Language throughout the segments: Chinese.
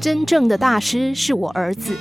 真正的大师是我儿子。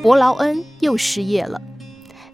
伯劳恩又失业了，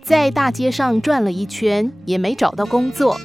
在大街上转了一圈，也没找到工作。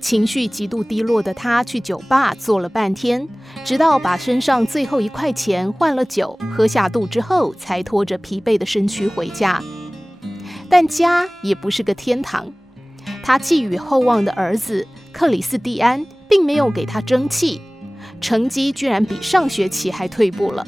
情绪极度低落的他去酒吧坐了半天，直到把身上最后一块钱换了酒，喝下肚之后，才拖着疲惫的身躯回家。但家也不是个天堂，他寄予厚望的儿子克里斯蒂安并没有给他争气，成绩居然比上学期还退步了。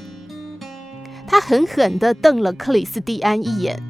他狠狠地瞪了克里斯蒂安一眼，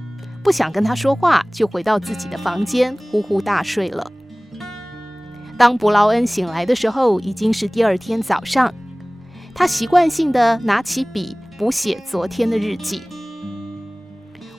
不想跟他说话，就回到自己的房间呼呼大睡了。当布劳恩醒来的时候，已经是第二天早上。他习惯性地拿起笔，补写昨天的日记。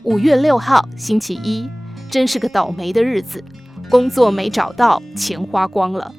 五月六号，星期一，真是个倒霉的日子，工作没找到，钱花光了。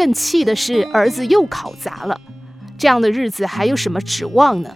更气的是，儿子又考砸了。这样的日子还有什么指望呢？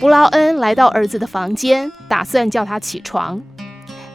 布劳恩来到儿子的房间，打算叫他起床，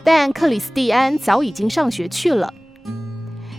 但克里斯蒂安早已经上学去了。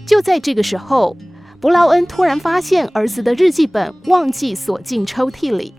就在这个时候，布劳恩突然发现儿子的日记本忘记锁进抽屉里，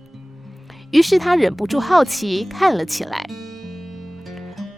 于是他忍不住好奇看了起来。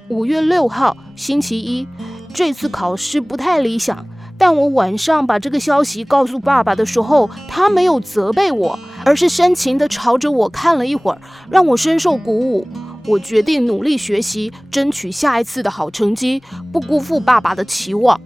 五月六号，星期一，这次考试不太理想，但我晚上把这个消息告诉爸爸的时候，他没有责备我，而是深情地朝着我看了一会儿，让我深受鼓舞。我决定努力学习，争取下一次的好成绩，不辜负爸爸的期望。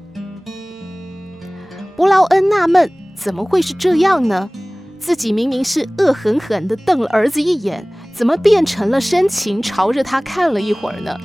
伯劳恩纳闷，怎么会是这样呢？自己明明是恶狠狠地瞪了儿子一眼，怎么变成了深情朝着他看了一会儿呢？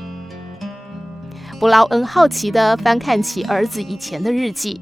伯劳恩好奇地翻看起儿子以前的日记。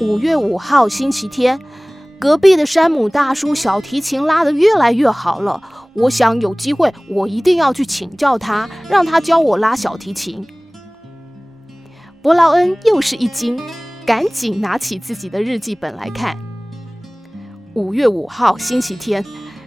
五月五号，星期天，隔壁的山姆大叔小提琴拉得越来越好了。我想有机会，我一定要去请教他，让他教我拉小提琴。伯劳恩又是一惊。赶紧拿起自己的日记本来看。五月五号，星期天，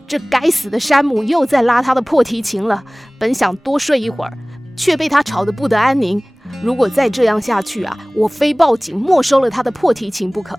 这该死的山姆又在拉他的破提琴了。本想多睡一会儿，却被他吵得不得安宁。如果再这样下去啊，我非报警没收了他的破提琴不可。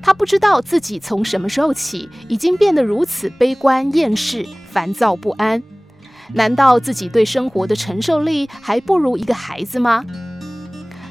他不知道自己从什么时候起，已经变得如此悲观厌世、烦躁不安。难道自己对生活的承受力还不如一个孩子吗？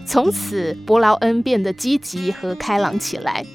从此，伯劳恩变得积极和开朗起来，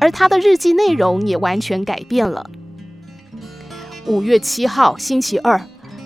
而他的日记内容也完全改变了。五月七号，星期二，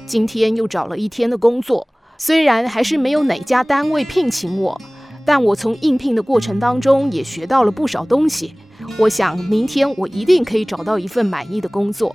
今天又找了一天的工作，虽然还是没有哪家单位聘请我，但我从应聘的过程当中也学到了不少东西。我想，明天我一定可以找到一份满意的工作。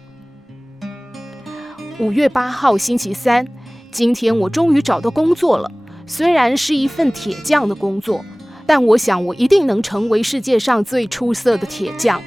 五月八号，星期三，今天我终于找到工作了。虽然是一份铁匠的工作，但我想我一定能成为世界上最出色的铁匠。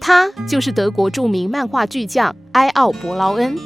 他就是德国著名漫画巨匠埃奥·伯劳恩，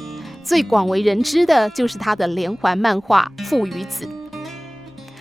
最广为人知的就是他的连环漫画《父与子》。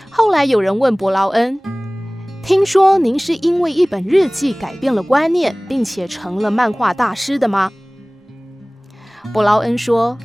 后来有人问伯劳恩：“听说您是因为一本日记改变了观念，并且成了漫画大师的吗？”伯劳恩说：“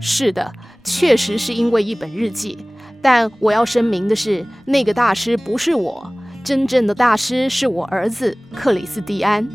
是的。”确实是因为一本日记，但我要声明的是，那个大师不是我，真正的大师是我儿子克里斯蒂安。